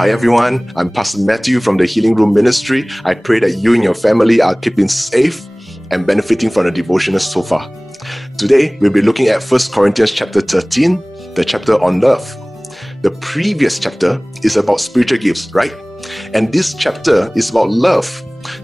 Hi, everyone. I'm Pastor Matthew from the Healing Room Ministry. I pray that you and your family are keeping safe and benefiting from the devotional so far. Today, we'll be looking at 1 Corinthians chapter 13, the chapter on love. The previous chapter is about spiritual gifts, right? And this chapter is about love.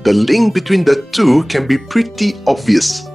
The link between the two can be pretty obvious.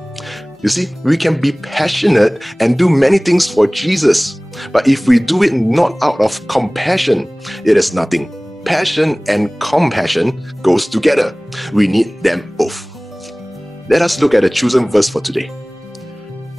You see, we can be passionate and do many things for Jesus, but if we do it not out of compassion, it is nothing. Passion and compassion goes together. We need them both. Let us look at the chosen verse for today.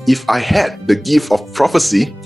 If I had the gift of prophecy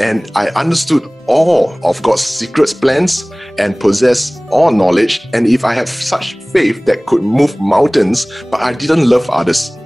and I understood all of God's secret plans and possess all knowledge, and if I have such faith that could move mountains, but I didn't love others,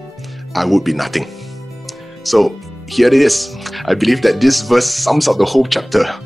I would be nothing. So here it is. I believe that this verse sums up the whole chapter.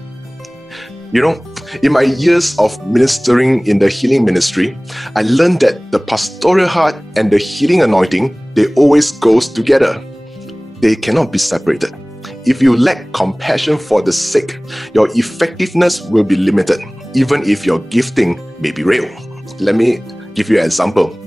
You know, in my years of ministering in the healing ministry, I learned that the pastoral heart and the healing anointing, they always goes together. They cannot be separated. If you lack compassion for the sick, your effectiveness will be limited, even if your gifting may be real. Let me give you an example.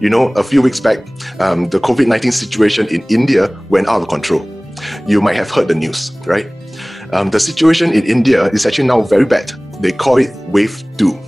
You know, a few weeks back, um, the COVID 19 situation in India went out of control. You might have heard the news, right? Um, the situation in India is actually now very bad. They call it wave two.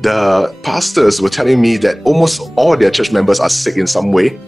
The pastors were telling me that almost all their church members are sick in some way,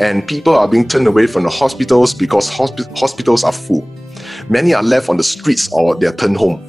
and people are being turned away from the hospitals because hosp- hospitals are full. Many are left on the streets or they are turned home.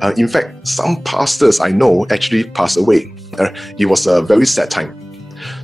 Uh, in fact, some pastors I know actually passed away. Uh, it was a very sad time.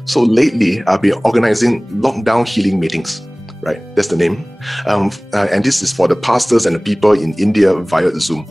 So lately, I've been organizing lockdown healing meetings. Right, that's the name. Um, uh, and this is for the pastors and the people in India via Zoom.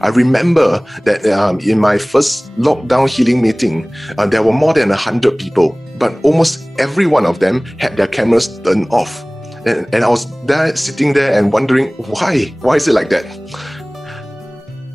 I remember that um, in my first lockdown healing meeting, uh, there were more than 100 people, but almost every one of them had their cameras turned off. And, and I was there sitting there and wondering why? Why is it like that?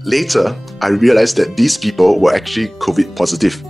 Later, I realized that these people were actually COVID positive.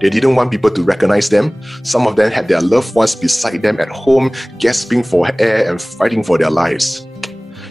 They didn't want people to recognize them. Some of them had their loved ones beside them at home, gasping for air and fighting for their lives.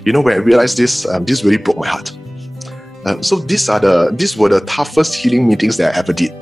You know, when I realized this, um, this really broke my heart. Um, so these are the these were the toughest healing meetings that I ever did.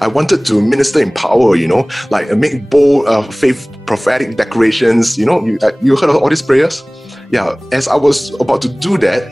I wanted to minister in power, you know, like make bold uh, faith prophetic declarations. You know, you, uh, you heard of all these prayers? Yeah, as I was about to do that,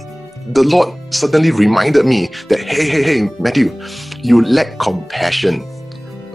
the Lord suddenly reminded me that, hey, hey, hey, Matthew, you lack compassion.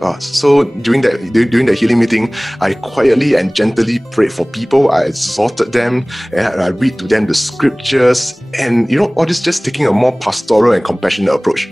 Uh, so during that during the healing meeting, I quietly and gently prayed for people. I exhorted them, and I read to them the scriptures, and you know, all this just taking a more pastoral and compassionate approach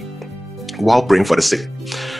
while praying for the sick,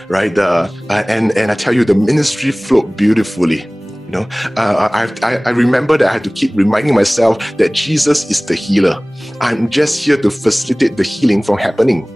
right? Uh, and and I tell you, the ministry flowed beautifully. You know, uh, I, I, I remember that I had to keep reminding myself that Jesus is the healer. I'm just here to facilitate the healing from happening.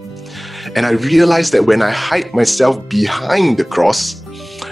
And I realized that when I hide myself behind the cross,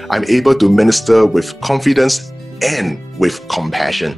I'm able to minister with confidence and with compassion.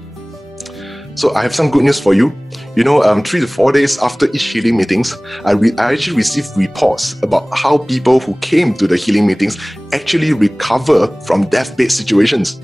So I have some good news for you. You know, um, three to four days after each healing meetings, I, re- I actually received reports about how people who came to the healing meetings actually recover from deathbed situations.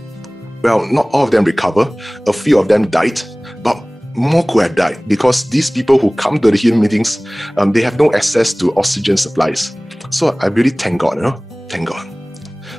Well, not all of them recover. A few of them died, but more could have died because these people who come to the healing meetings, um, they have no access to oxygen supplies. So I really thank God, you know, thank God.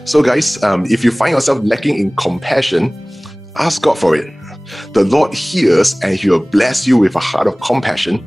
So guys, um, if you find yourself lacking in compassion, ask God for it. The Lord hears and He will bless you with a heart of compassion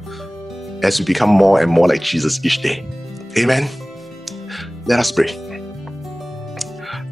as you become more and more like Jesus each day. Amen. Let us pray.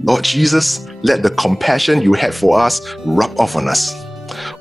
Lord Jesus, let the compassion you have for us rub off on us.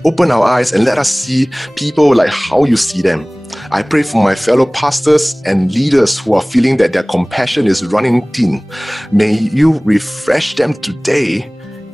Open our eyes and let us see people like how you see them. I pray for my fellow pastors and leaders who are feeling that their compassion is running thin. May you refresh them today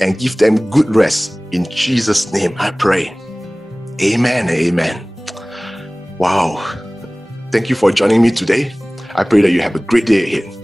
and give them good rest. In Jesus' name, I pray. Amen. Amen. Wow. Thank you for joining me today. I pray that you have a great day ahead.